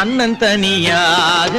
அண்ணன் தனியாக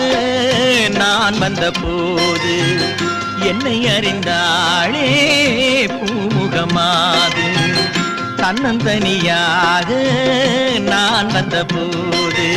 நான் வந்த போது என்னை அறிந்தாளே பூமுகமாது. தன்னந்தனியாக நான் வந்த போது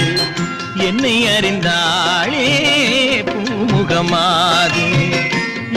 என்னை அறிந்தாளே பூமுகமாது.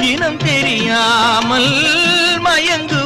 இனம் தெரியாமல் மயங்கு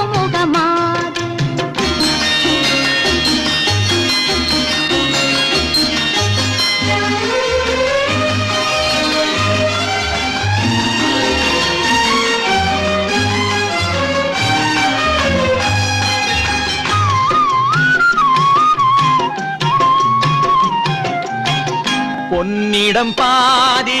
பொன்னிடம் பாதி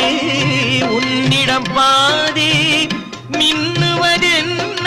உன்னிடம் பாதி. மின்னுவதென்ன?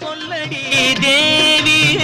சொல்லடி தேவி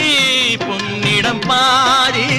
பொன்னிடம் பாதி.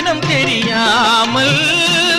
இனம் தெரியாமல்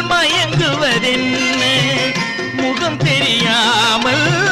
மயங்குவதென்ன? முகம் தெரியாமல்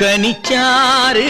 முக்கனிச்சாறு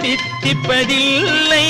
தித்திப்பதில்லை.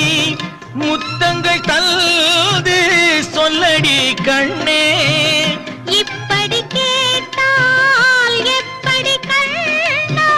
முத்தங்கள் தந்து சொல்லடி கண்ணே. இப்படி கேட்டால் எப்படி கண்ணா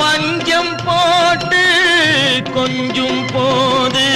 மஞ்சம் போட்டு கொஞ்சம் போது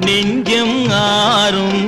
நெஞ்சம் ஆறும்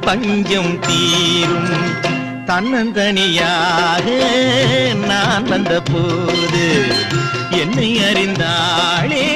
பஞ்சம் தீரும். தன்னந்தனியாக நான் வந்த போது என்னை அறிந்தாளே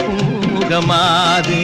பூமுகமாது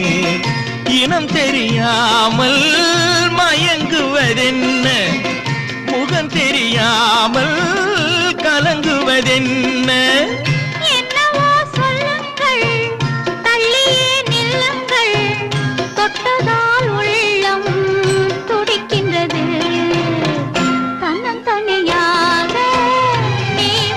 இனம் தெரியாமல்